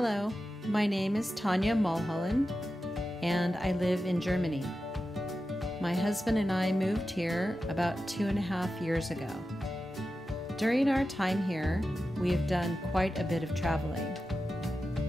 Hello, my name is Tonya Mulholland, and I live in Germany. My husband and I moved here about two and a half years ago. During our time here, we have done quite a bit of traveling.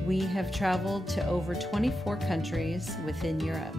We have traveled to over 24 countries within Europe.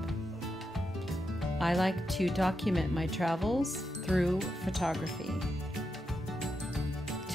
I like to document my travels through photography.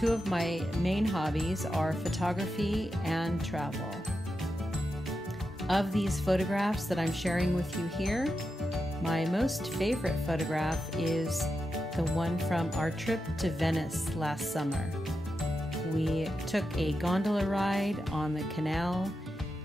Two of my main hobbies are photography and travel. Of these photographs that I'm sharing with you here, my most favorite photograph is the one from our trip to Venice last summer. We took a gondola ride on the canal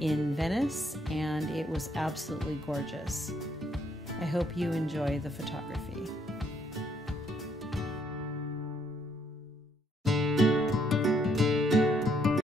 in Venice and it was absolutely gorgeous. I hope you enjoy the photography.